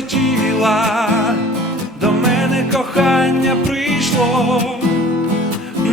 прилетіла, до мене кохання прийшло,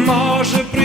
може.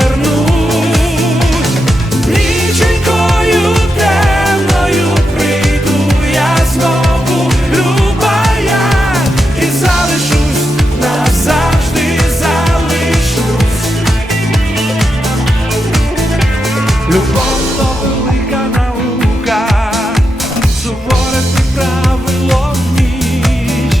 правило ніч.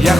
Я